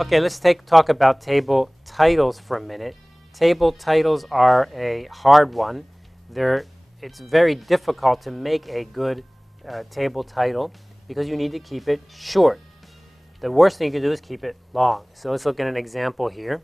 Okay, let's take talk about table titles for a minute. Table titles are a hard one. They're, it's very difficult to make a good uh, table title because you need to keep it short. The worst thing you can do is keep it long. So let's look at an example here.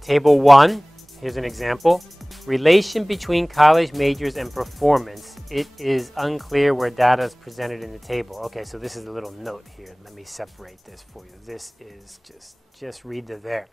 Table 1, here's an example. Relation between college majors and performance. It is unclear where data is presented in the table. Okay, so this is a little note here. Let me separate this for you. This is just, just read the there.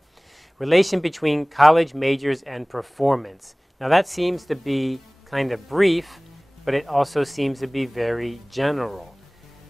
Relation between college majors and performance. Now that seems to be kind of brief, but it also seems to be very general.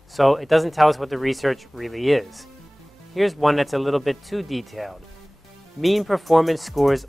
So it doesn't tell us what the research really is. Here's one that's a little bit too detailed. Mean performance scores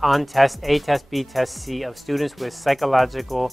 on test A, test B, test C of students with psychological,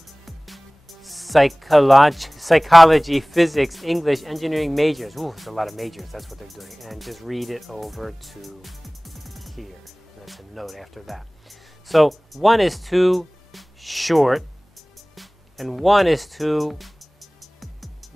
psycholog psychology, physics, English, engineering majors. Ooh, it's a lot of majors. That's what they're doing. And just read it over to here. That's a note after that. So one is too short, and one is too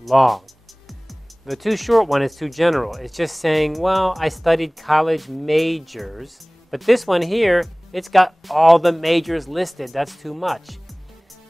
long. The too short one is too general. It's just saying, well, I studied college majors, but this one here, it's got all the majors listed. That's too much.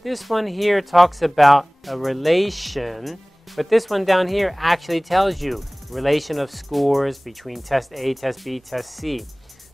This one here talks about a relation, but this one down here actually tells you relation of scores between test A, test B, test C.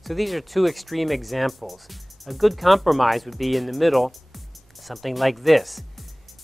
So these are two extreme examples. A good compromise would be in the middle, something like this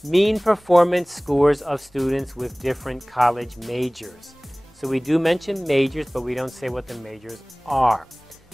mean performance scores of students with different college majors. So we do mention majors, but we don't say what the majors are.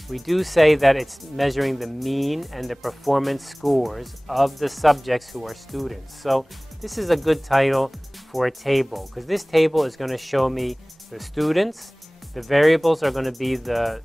We do say that it's measuring the mean and the performance scores of the subjects who are students. So this is a good title for a table because this table is going to show me the students. The variables are going to be the,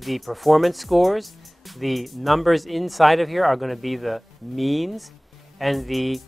the performance scores. The numbers inside of here are going to be the means and the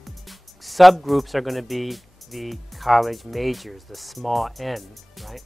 subgroups are going to be the college majors, the small n, right?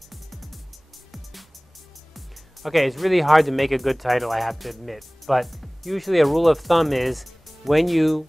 Okay, it's really hard to make a good title, I have to admit, but usually a rule of thumb is when you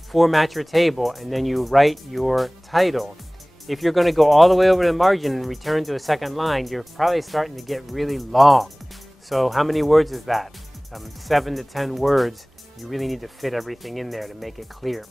format your table and then you write your title, if you're going to go all the way over the margin and return to a second line, you're probably starting to get really long. So how many words is that? Um, seven to ten words. You really need to fit everything in there to make it clear.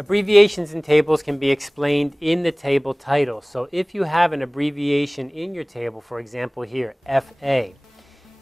Abbreviations in tables can be explained in the table title. So if you have an abbreviation in your table, for example here, FA,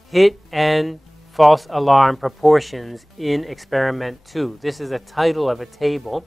hit and false alarm proportions in experiment 2. This is a title of a table.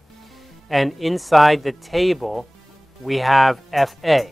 And inside the table, we have FA.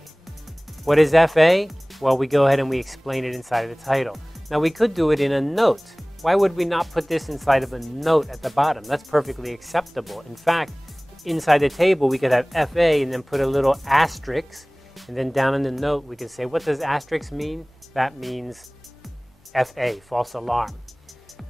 What is FA? Well, we go ahead and we explain it inside of the title. Now, we could do it in a note. Why would we not put this inside of a note at the bottom? That's perfectly acceptable. In fact, inside the table, we could have FA and then put a little asterisk. And then down in the note, we could say, what does asterisk mean? That means FA, false alarm.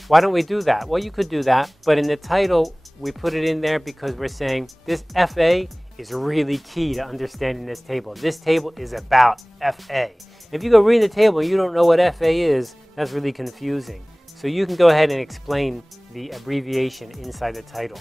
Why don't we do that? Well, you could do that, but in the title, we put it in there because we're saying this FA is really key to understanding this table. This table is about FA. If you go read the table and you don't know what FA is, that's really confusing. So you can go ahead and explain the abbreviation inside the title.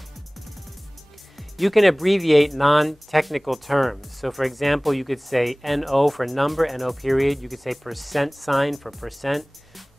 You can abbreviate non-technical terms. So for example, you could say NO for number, NO period. You could say percent sign for percent.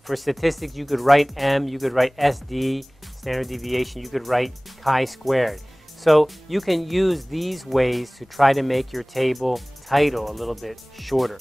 For statistics, you could write M, you could write SD, standard deviation, you could write chi-squared. So you can use these ways to try to make your table title a little bit shorter.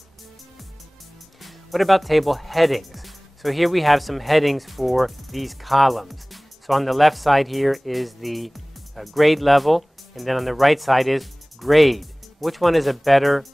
What about table headings? So here we have some headings for these columns. So on the left side here is the uh, grade level. And then on the right side is grade. Which one is a better,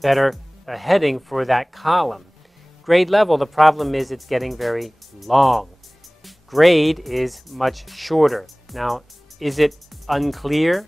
better a heading for that column? Grade level, the problem is it's getting very long. Grade is much shorter. Now, is it unclear?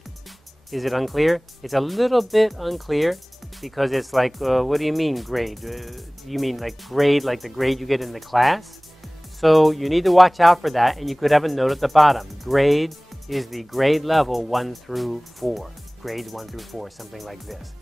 Is it unclear? It's a little bit unclear because it's like, uh, what do you mean grade? Uh, you mean like grade, like the grade you get in the class? So you need to watch out for that, and you could have a note at the bottom. Grade is the grade level 1 through 4, grades 1 through 4, something like this.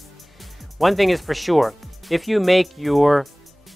One thing is for sure, if you make your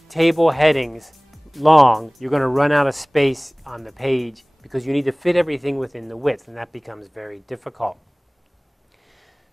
table headings long, you're going to run out of space on the page because you need to fit everything within the width, and that becomes very difficult.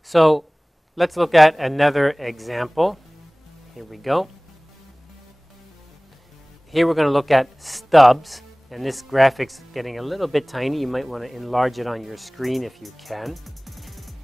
So let's look at another example. Here we go. Here we're going to look at stubs. And this graphic's getting a little bit tiny. You might want to enlarge it on your screen if you can.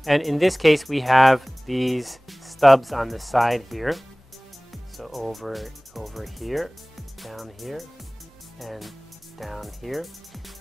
And in this case, we have these stubs on the side here. So over, over here, down here, and down here.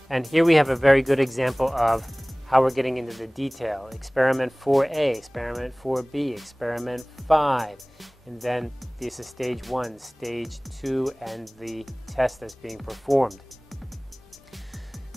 And here we have a very good example of how we're getting into the detail. Experiment 4A, experiment 4B, experiment 5. And then this is stage 1, stage 2, and the test that's being performed.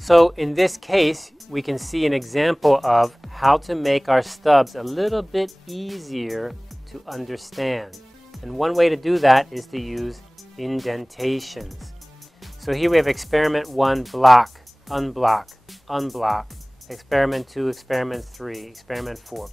So in this case, we can see an example of how to make our stubs a little bit easier to understand. And one way to do that is to use indentations. So here we have experiment 1, block, unblock, unblock, experiment 2, experiment 3, experiment 4.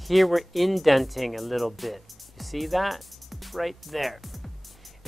Here we're indenting a little bit. You see that? Right there.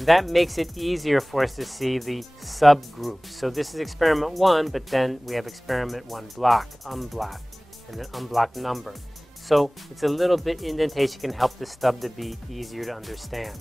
That makes it easier for us to see the subgroups. So this is experiment one, but then we have experiment one block, unblock, and then unblock number. So it's a little bit indentation can help the stub to be easier to understand.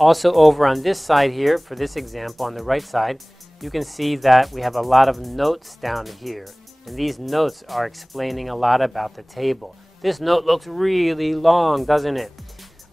Also over on this side here, for this example on the right side, you can see that we have a lot of notes down here. And these notes are explaining a lot about the table. This note looks really long, doesn't it?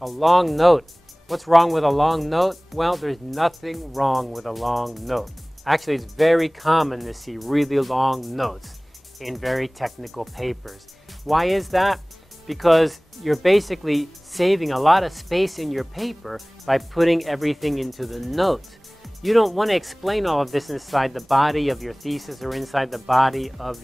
A long note What's wrong with a long note? Well, there's nothing wrong with a long note. Actually, it's very common to see really long notes in very technical papers. Why is that? Because you're basically saving a lot of space in your paper by putting everything into the note. You don't want to explain all of this inside the body of your thesis or inside the body of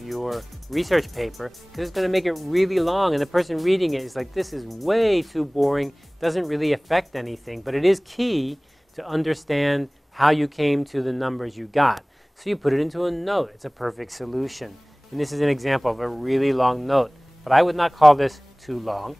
your research paper because it's going to make it really long and the person reading it is like, this is way too boring, doesn't really affect anything, but it is key to understand how you came to the numbers you got. So you put it into a note. It's a perfect solution. And this is an example of a really long note, but I would not call this too long.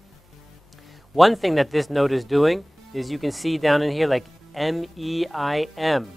One thing that this note is doing is you can see down in here like M-E-I-M.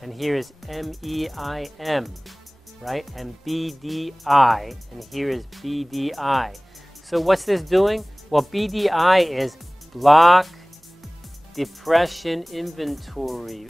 And here is M-E-I-M, right? And B-D-I, and here is B-D-I. So what's this doing? Well, B-D-I is block depression inventory.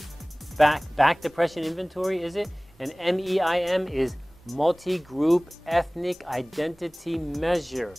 Beck, Beck depression inventory, is it? And M-E-I-M is multi-group ethnic identity measure.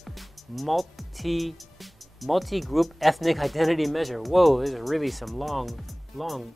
Multi, multi-group ethnic identity measure. Whoa, there's really some long long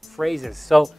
phrases. So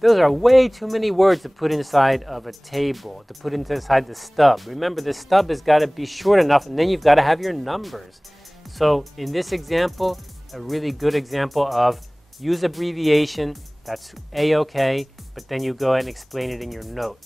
those are way too many words to put inside of a table, to put inside the stub. Remember, the stub has got to be short enough, and then you've got to have your numbers. So in this example, a really good example of use abbreviation, that's A-OK, but then you go and explain it in your note.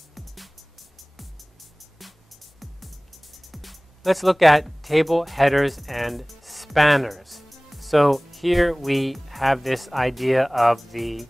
Let's look at table headers and spanners. So here we have this idea of the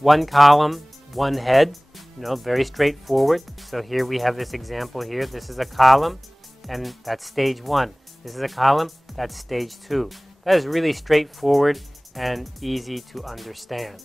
one column, one head, you know, very straightforward. So here we have this example here. This is a column, and that's stage one. This is a column, that's stage two. That is really straightforward and easy to understand.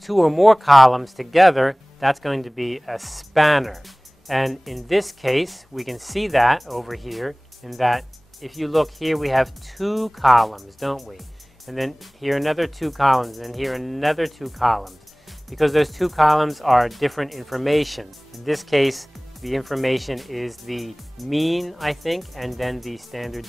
Two or more columns together, that's going to be a spanner. And in this case, we can see that over here in that if you look here, we have two columns, don't we? And then here another two columns, and here another two columns. Because those two columns are different information. In this case, the information is the mean, I think, and then the standard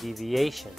deviation.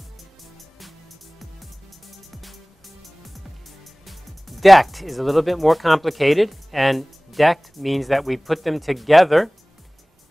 Decked is a little bit more complicated, and decked means that we put them together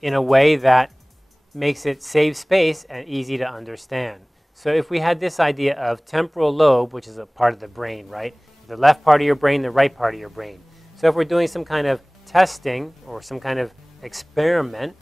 in a way that makes it save space and easy to understand. So if we had this idea of temporal lobe, which is a part of the brain, right? The left part of your brain, the right part of your brain. So if we're doing some kind of testing or some kind of experiment,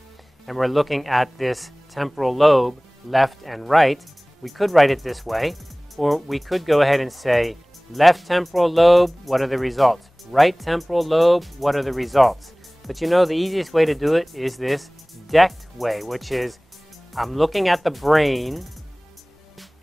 and we're looking at this temporal lobe, left and right, we could write it this way, or we could go ahead and say, left temporal lobe, what are the results? Right temporal lobe, what are the results? But you know, the easiest way to do it is this decked way, which is I'm looking at the brain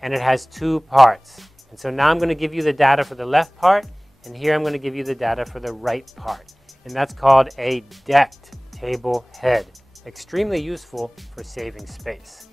and it has two parts. And so now I'm going to give you the data for the left part, and here I'm going to give you the data for the right part. And that's called a decked table head. extremely useful for saving space.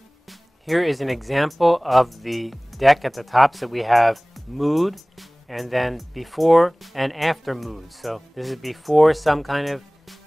Here is an example of the deck at the top. So we have mood and then before and after mood. So this is before some kind of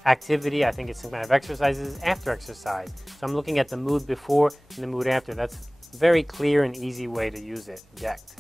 activity. I think it's some kind of exercises after exercise. So I'm looking at the mood before and the mood after. That's very clear and easy way to use it, decked.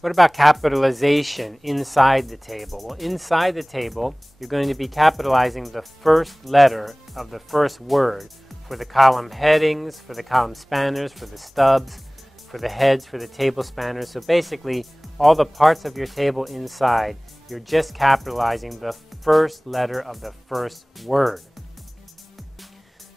What about capitalization inside the table? Well, inside the table, you're going to be capitalizing the first letter of the first word for the column headings, for the column spanners, for the stubs, for the heads, for the table spanners. So basically, all the parts of your table inside, you're just capitalizing the first letter of the first word.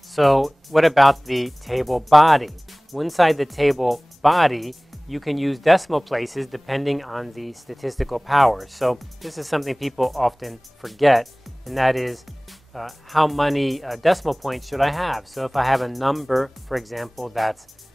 So what about the table body? Inside the table body, you can use decimal places depending on the statistical power. So this is something people often forget, and that is uh, how many uh, decimal points should I have? So if I have a number, for example, that's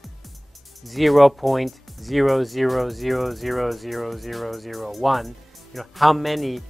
0.000000001, you know, how many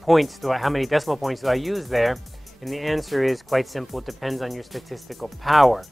points do I, how many decimal points do I use there? And the answer is quite simple, it depends on your statistical power.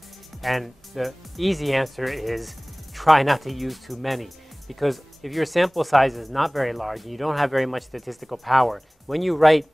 And the easy answer is try not to use too many. Because if your sample size is not very large you don't have very much statistical power, when you write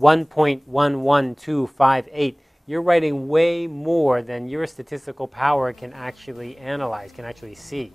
1.11258, you're writing way more than your statistical power can actually analyze, can actually see.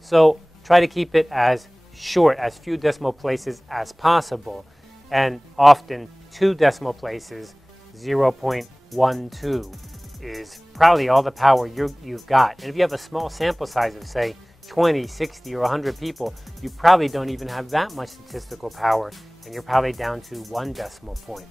So try to keep it as short, as few decimal places as possible, and often two decimal places, 0.12 is probably all the power you have got. And if you have a small sample size of, say, 20, 60, or 100 people, you probably don't even have that much statistical power, and you're probably down to one decimal point.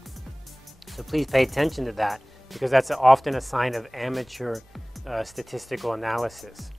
So please pay attention to that, because that's often a sign of amateur uh, statistical analysis.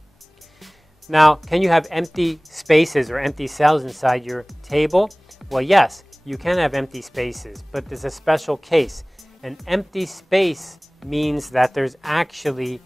Now, can you have empty spaces or empty cells inside your table? Well, yes, you can have empty spaces, but there's a special case. An empty space means that there's actually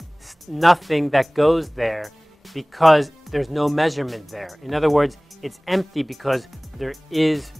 nothing that goes there because there's no measurement there. In other words, it's empty because there is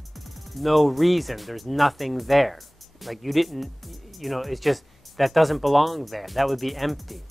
no reason, there's nothing there. Like you didn't, you know, it's just, that doesn't belong there. That would be empty.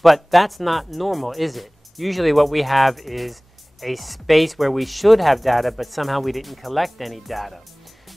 But that's not normal, is it? Usually what we have is a space where we should have data, but somehow we didn't collect any data.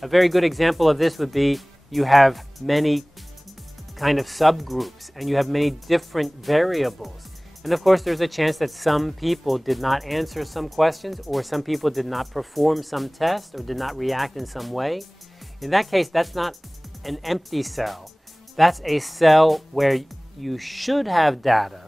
A very good example of this would be you have many kind of subgroups and you have many different variables. And of course, there's a chance that some people did not answer some questions or some people did not perform some test or did not react in some way. In that case, that's not an empty cell. That's a cell where you should have data,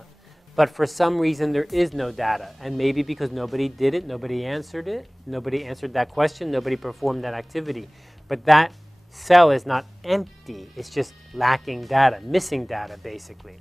but for some reason there is no data. And maybe because nobody did it, nobody answered it, nobody answered that question, nobody performed that activity. But that cell is not empty, it's just lacking data, missing data basically.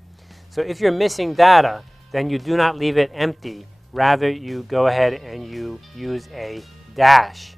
So if you're missing data, then you do not leave it empty. Rather, you go ahead and you use a dash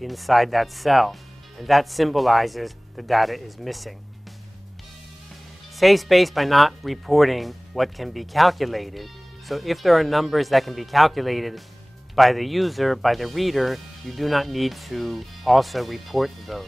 inside that cell. And that symbolizes the data is missing. Save space by not reporting what can be calculated. So if there are numbers that can be calculated, by the user, by the reader, you do not need to also report those.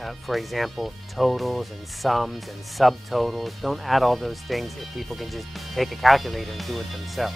Uh, for example, totals and sums and subtotals. Don't add all those things if people can just take a calculator and do it themselves.